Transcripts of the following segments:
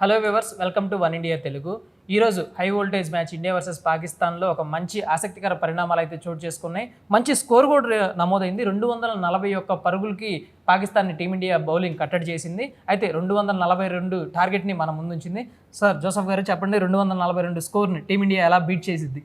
Hello viewers welcome to one India Telugu. ఈరోజు high voltage match India versus పాకిస్తాన్లో ఒక మంచి ఆసక్తికర పరిణామాలు అయితే చోటు చేసుకున్నాయి. మంచి స్కోర్ కూడా నమోదైంది. రెండు వందల నలభై ఒక్క పరుగులకి పాకిస్తాన్ని టీమిండియా బౌలింగ్ కట్టడి చేసింది. అయితే రెండు వందల నలభై రెండు టార్గెట్ని మన ముందుంచింది. సార్ జోసఫ్ గారు చెప్పండి రెండు వందల నలభై రెండు స్కోర్ని టీమిండియా ఎలా బీట్ చేసింది?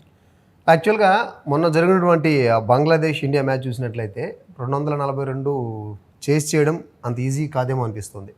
యాక్చువల్గా మొన్న జరిగినటువంటి బంగ్లాదేశ్ ఇండియా మ్యాచ్ చూసినట్లయితే రెండు వందల నలభై రెండు చేస్ చేయడం అంత ఈజీ కాదేమో అనిపిస్తుంది.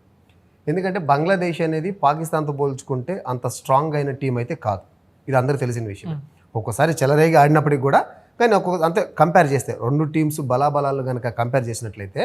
ఎందుకంటే బంగ్లాదేశ్ అనేది పాకిస్తాన్తో పోల్చుకుంటే అంత స్ట్రాంగ్ అయిన టీం అయితే కాదు. ఇది అందరూ తెలిసిన విషయం. ఒక్కోసారి చెలరేగి ఆడినప్పటికి కూడా కానీ ఒక్కొక్క అంతే కంపేర్ చేస్తే రెండు టీమ్స్ బలాబలాలు కనుక కంపేర్ చేసినట్లయితే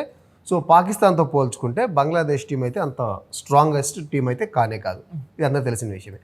సో పాకిస్తాన్తో పోల్చుకుంటే బంగ్లాదేశ్ టీం అయితే అంత స్ట్రాంగెస్ట్ టీం అయితే కానే కాదు. ఇది అందరూ తెలిసిన విషయమే.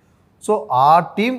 సో ఆ టీం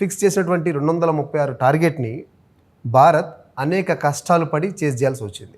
ఫిక్స్ చేసినటువంటి రెండు వందల ముప్పై ఆరు టార్గెట్ని భారత్ అనేక కష్టాలు పడి చేసి చేయాల్సి వచ్చింది.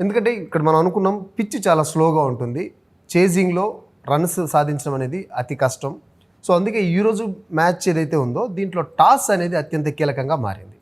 ఎందుకంటే ఇక్కడ మనం అనుకున్నాం పిచ్ చాలా స్లోగా ఉంటుంది. చేజింగ్లో రన్స్ సాధించడం అనేది అతి కష్టం. సో అందుకే ఈరోజు మ్యాచ్ ఏదైతే ఉందో దీంట్లో టాస్ అనేది అత్యంత కీలకంగా మారింది.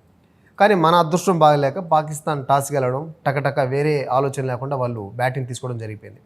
కానీ మన అదృష్టం బాగలేక పాకిస్తాన్ టాస్ గెలవడం టకటక వేరే ఆలోచన లేకుండా వాళ్ళు బ్యాటింగ్ తీసుకోవడం జరిగిపోయింది.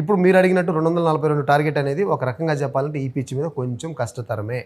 ఇప్పుడు మీరు అడిగినట్టు రెండు వందల నలభై రెండు టార్గెట్ అనేది ఒక రకంగా చెప్పాలంటే ఈ పిచ్ మీద కొంచెం కష్టతరమే.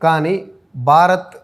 కానీ భారత్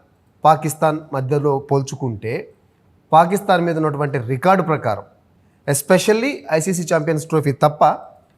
పాకిస్తాన్ మధ్యలో పోల్చుకుంటే పాకిస్తాన్ మీద ఉన్నటువంటి రికార్డు ప్రకారం ఎస్పెషల్లీ ఐసీసీ ఛాంపియన్స్ ట్రోఫీ తప్ప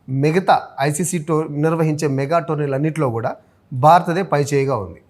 మిగతా ఐసీసీ టో నిర్వహించే మెగా టోర్నీలన్నింటిలో కూడా భారతదే పైచేయిగా ఉంది.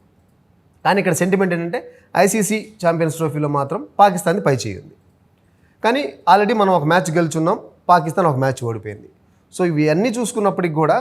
కానీ ఇక్కడ సెంటిమెంట్ ఏంటంటే ఐసీసీ ఛాంపియన్స్ ట్రోఫీలో మాత్రం పాకిస్తాన్ది పైచేయి ఉంది. కానీ ఆల్రెడీ మనం ఒక మ్యాచ్ గెలుచున్నాం పాకిస్తాన్ ఒక మ్యాచ్ ఓడిపోయింది. సో ఇవి అన్నీ చూసుకున్నప్పటికి కూడా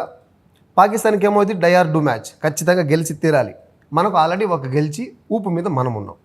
పాకిస్తాన్కి ఏమవుతుంది డయార్ డూ మ్యాచ్ ఖచ్చితంగా గెలిచి తీరాలి. మనకు ఆల్రెడీ ఒక గెలిచి ఊపు మీద మనం ఉన్నాం.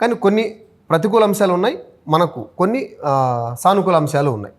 కానీ కొన్ని ప్రతికూల అంశాలు ఉన్నాయి మనకు కొన్ని సానుకూల అంశాలు ఉన్నాయి.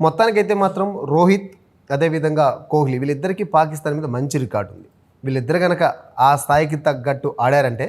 మొత్తానికైతే మాత్రం రోహిత్ అదేవిధంగా కోహ్లీ వీళ్ళిద్దరికీ పాకిస్తాన్ మీద మంచి రికార్డు ఉంది. వీళ్ళిద్దరు కనుక ఆ స్థాయికి తగ్గట్టు ఆడారంటే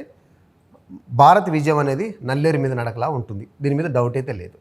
భారత్ విజయం అనేది నల్లేరు మీద నడకలా ఉంటుంది. దీని మీద డౌట్ అయితే లేదు.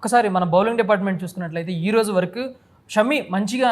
ఒకసారి మన బౌలింగ్ డిపార్ట్మెంట్ చూసుకున్నట్లయితే ఈ రోజు వరకు షమి మంచిగా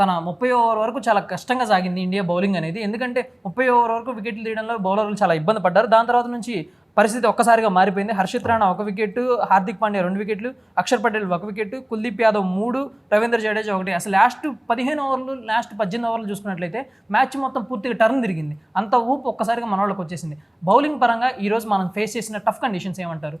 తన ముప్పై ఓవర్ వరకు చాలా కష్టంగా సాగింది ఇండియా బౌలింగ్ అనేది. ఎందుకంటే ముప్పై ఓవర్ వరకు వికెట్లు తీయడంలో బౌలర్లు చాలా ఇబ్బంది పడ్డారు. దాని తర్వాత నుంచి పరిస్థితి ఒక్కసారిగా మారిపోయింది. హర్షిత్ రాణా ఒక వికెట్ హార్దిక్ పాండ్యా రెండు వికెట్లు అక్షర్ పటేల్ ఒక వికెట్ కుల్దీప్ యాదవ్ మూడు రవీంద్ర జడేజా ఒకటి. అసలు లాస్ట్ పదిహేను ఓవర్లు లాస్ట్ పద్దెనిమిది ఓవర్లు చూసుకున్నట్లయితే మ్యాచ్ మొత్తం పూర్తిగా టర్న్ తిరిగింది. అంత ఊపు ఒక్కసారిగా మన వాళ్ళకి వచ్చేసింది. బౌలింగ్ పరంగా ఈరోజు మనం ఫేస్ చేసిన టఫ్ కండిషన్స్ ఏమంటారు?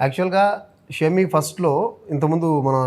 యాక్చువల్గా షమి ఫస్ట్లో ఇంతకుముందు మనం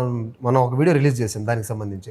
మనం ఒక వీడియో రిలీజ్ చేసాం దానికి సంబంధించి.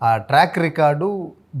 ఆ ట్రాక్ రికార్డు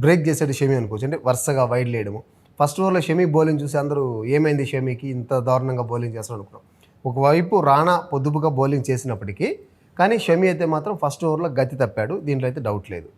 బ్రేక్ చేసాడు షమి అనుకోవచ్చు. అంటే వరుసగా వైడ్ లేయడము. ఫస్ట్ ఓవర్లో షమి బౌలింగ్ చూసి అందరూ ఏమైంది షమికి? ఇంత దారుణంగా బౌలింగ్ చేస్తాడు అనుకున్నాం. ఒకవైపు రాణా పొద్దుపుగా బౌలింగ్ చేసినప్పటికీ కానీ షమి అయితే మాత్రం ఫస్ట్ ఓవర్లో గతి తప్పాడు. దీంట్లో అయితే డౌట్ లేదు.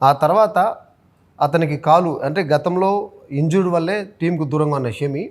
ఆ తర్వాత అతనికి కాలు అంటే గతంలో ఇంజుర్డ్ వల్లే టీంకు దూరంగా ఉన్న షమి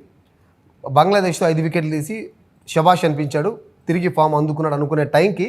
బంగ్లాదేశ్తో ఐదు వికెట్లు తీసి శభాష్ అనిపించాడు. తిరిగి ఫామ్ అందుకున్నాడు అనుకునే టైంకి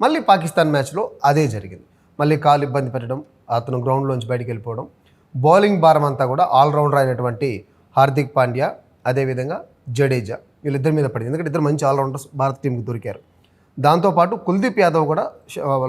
మళ్ళీ పాకిస్తాన్ మ్యాచ్లో అదే జరిగింది. మళ్ళీ కాలు ఇబ్బంది పెట్టడం అతను గ్రౌండ్లోంచి బయటికి వెళ్ళిపోవడం బౌలింగ్ భారం అంతా కూడా ఆల్రౌండర్ అయినటువంటి హార్దిక్ పాండ్యా అదేవిధంగా జడేజా వీళ్ళిద్దరి మీద పడింది. ఎందుకంటే ఇద్దరు మంచి ఆల్రౌండర్స్ భారత టీంకి దొరికారు. దాంతోపాటు కుల్దీప్ యాదవ్ కూడా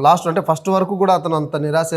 లాస్ట్ అంటే ఫస్ట్ వరకు కూడా అతను అంత నిరాశ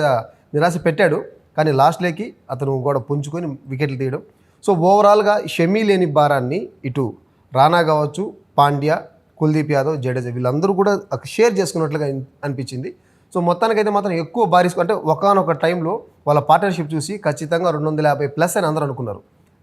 నిరాశ పెట్టాడు. కానీ లాస్ట్లోకి అతను కూడా పుంజుకొని వికెట్లు తీయడం. సో ఓవరాల్గా షమీ లేని భారాన్ని ఇటు రానా కావచ్చు పాండ్యా కుల్దీప్ యాదవ్ జడేజా వీళ్ళందరూ కూడా షేర్ చేసుకున్నట్లుగా అనిపించింది. సో మొత్తానికైతే మాత్రం ఎక్కువ బారిస్ అంటే ఒకనొక టైంలో వాళ్ళ పార్ట్నర్షిప్ చూసి ఖచ్చితంగా రెండు వందల యాభై ప్లస్ అని అందరూ అనుకున్నారు.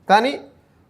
కానీ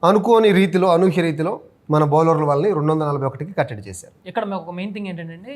అనుకోని రీతిలో అనూహ్య రీతిలో మన బౌలర్ల వాళ్ళని రెండు వందల నలభై ఒకటికి కట్టడి చేశారు. ఇక్కడ మేము ఒక మెయిన్ థింగ్ ఏంటంటే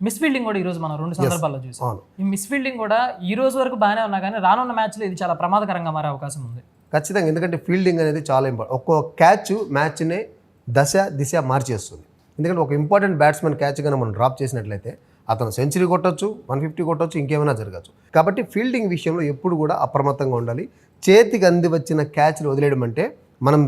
మిస్ ఫీల్డింగ్ కూడా ఈ రోజు మనం రెండు సందర్భాల్లో చూసాం. ఈ మిస్ ఫీల్డింగ్ కూడా ఈ రోజు వరకు బాగానే ఉన్నా కానీ రానున్న మ్యాచ్లో ఇది చాలా ప్రమాదకరంగా మారే అవకాశం ఉంది. ఖచ్చితంగా ఎందుకంటే ఫీల్డింగ్ అనేది చాలా ఇంపార్టెంట్ ఒక్కో క్యాచ్ మ్యాచ్నే దశ దిశ మార్చేస్తుంది. ఎందుకంటే ఒక ఇంపార్టెంట్ బ్యాట్స్మెన్ క్యాచ్ కనుక మనం డ్రాప్ చేసినట్లయితే అతను సెంచరీ కొట్టచ్చు వన్ ఫిఫ్టీ కొట్టచ్చు ఇంకేమైనా జరగచ్చు. కాబట్టి ఫీల్డింగ్ విషయంలో ఎప్పుడు కూడా అప్రమత్తంగా ఉండాలి. చేతికి అంది వచ్చిన క్యాచ్లు వదిలేయడం అంటే మనం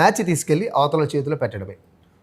మ్యాచ్ తీసుకెళ్ళి అవతల చేతిలో పెట్టడమే.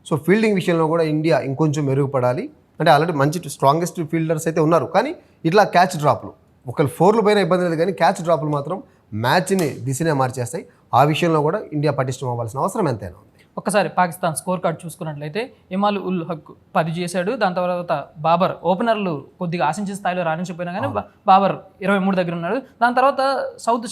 సో ఫీల్డింగ్ విషయంలో కూడా ఇండియా ఇంకొంచెం మెరుగుపడాలి. అంటే ఆల్రెడీ మంచి స్ట్రాంగెస్ట్ ఫీల్డర్స్ అయితే ఉన్నారు. కానీ ఇట్లా క్యాచ్ డ్రాప్లు ఒకళ్ళు ఫోర్లు పైన ఇబ్బంది లేదు కానీ క్యాచ్ డ్రాప్లు మాత్రం మ్యాచ్ని దిశనే మార్చేస్తాయి. ఆ విషయంలో కూడా ఇండియా పటిష్టం అవ్వాల్సిన అవసరం ఎంతైనా ఉంది ఒక్కసారి పాకిస్తాన్ స్కోర్ కార్డ్ చూసుకున్నట్లయితే ఇమాల్ ఉల్ హక్ పది చేశాడు. దాని తర్వాత బాబర్ ఓపెనర్లు కొద్దిగా ఆశించిన స్థాయిలో రాణించకపోయినా కానీ బాబర్ ఇరవై మూడు దగ్గర ఉన్నాడు. దాని తర్వాత సౌత్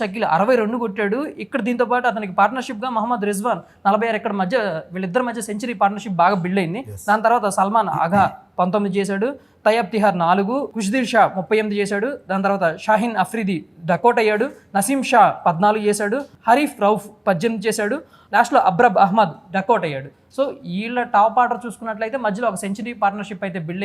షకీల్ అరవై రెండు కొట్టాడు. ఇక్కడ దీంతో పాటు అతనికి పార్ట్నర్షిప్గా మహమ్మద్ రిజ్వాన్ నలభై ఆరు ఇక్కడ మధ్య వీళ్ళిద్దరి మధ్య సెంచరీ పార్ట్నర్షిప్ బాగా బిల్డ్ అయింది. దాని తర్వాత సల్మాన్ అగా పంతొమ్మిది చేశాడు. తయబ్ తిహార్ నాలుగు కుష్దీర్ షా ముప్పై ఎనిమిది చేశాడు. దాని తర్వాత షాహిన్ అఫ్రిది డకోట్ అయ్యాడు. నసీం షా పద్నాలుగు చేశాడు. హరీఫ్ రౌఫ్ పద్దెనిమిది చేశాడు. లాస్ట్లో అబ్రబ్ అహ్మద్ డకౌట్ అయ్యాడు. సో వీళ్ళ టాప్ ఆర్డర్ చూసుకున్నట్లయితే మధ్యలో ఒక సెంచరీ పార్ట్నర్షిప్ అయితే బిల్డ్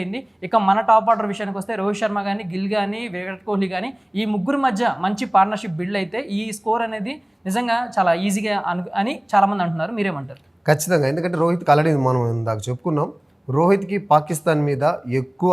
అయింది. ఇక మన టాప్ ఆర్డర్ విషయానికి వస్తే రోహిత్ శర్మ కానీ గిల్ కానీ విరాట్ కోహ్లీ కానీ ఈ ముగ్గురు మధ్య మంచి పార్ట్నర్షిప్ బిల్డ్ అయితే ఈ స్కోర్ అనేది నిజంగా చాలా ఈజీగా అను అని చాలామంది అంటున్నారు. మీరేమంటారు? ఖచ్చితంగా. ఎందుకంటే రోహిత్ ఆల్రెడీ మనం ఇందాక చెప్పుకున్నాం. రోహిత్కి పాకిస్తాన్ మీద ఎక్కువ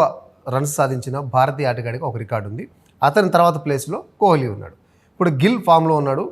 రన్స్ సాధించిన భారతీయ ఆటగాడికి ఒక రికార్డు ఉంది. అతని తర్వాత ప్లేస్లో కోహ్లీ ఉన్నాడు. ఇప్పుడు గిల్ ఫామ్లో ఉన్నాడు.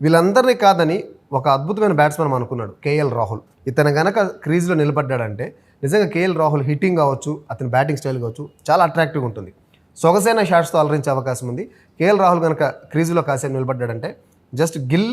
వీళ్ళందరినీ కాదని ఒక అద్భుతమైన బ్యాట్స్మెన్ అనుకున్నాడు కేఎల్ రాహుల్. ఇతను గనక క్రీజ్లో నిలబడ్డాడంటే నిజంగా కేఎల్ రాహుల్ హిట్టింగ్ కావచ్చు అతని బ్యాటింగ్ స్టైల్ కావచ్చు చాలా అట్రాక్టివ్గా ఉంటుంది. సొగసైన షాట్స్తో అలరించే అవకాశం ఉంది. కేఎల్ రాహుల్ కనుక క్రీజులో కాసేపు నిలబడ్డాడంటే జస్ట్ గిల్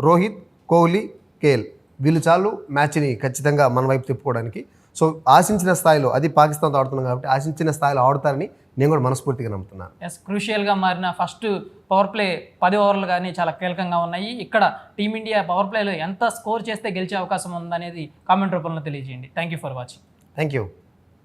రోహిత్ కోహ్లీ కేఎల్ వీళ్ళు చాలు మ్యాచ్ని ఖచ్చితంగా మన వైపు తిప్పుకోవడానికి సో ఆశించిన స్థాయిలో అది పాకిస్తాన్తో ఆడుతున్నాం కాబట్టి ఆశించిన స్థాయిలో ఆడతారని నేను కూడా మనస్ఫూర్తిగా నమ్ముతున్నాను. ఎస్ క్రూషియల్గా మారిన ఫస్ట్ పవర్ ప్లే పది ఓవర్లు కానీ చాలా కీలకంగా ఉన్నాయి. ఇక్కడ టీమిండియా పవర్ ప్లేలో ఎంత స్కోర్ చేస్తే గెలిచే అవకాశం ఉందనేది కామెంట్ రూపంలో తెలియజేయండి. Thank you for watching thank you